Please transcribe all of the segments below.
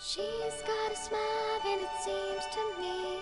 She's got a smile, and it seems to me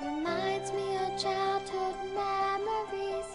reminds me of childhood memories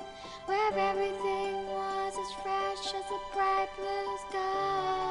where everything was as fresh as a bright blue sky.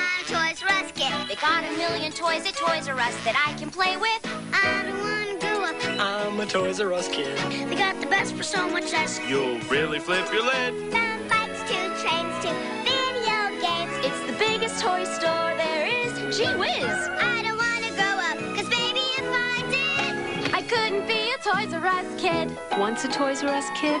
Got a million toys at Toys R Us that I can play with. I don't wanna grow up. I'm a Toys R Us kid. They got the best for so much less. You'll really flip your lid. From bikes to trains to video games. It's the biggest toy store there is. Gee whiz! I don't wanna grow up. Cause baby, if I did, I couldn't be a Toys R Us kid. Once a Toys R Us kid.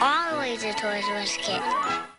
always a Toys R Us kid.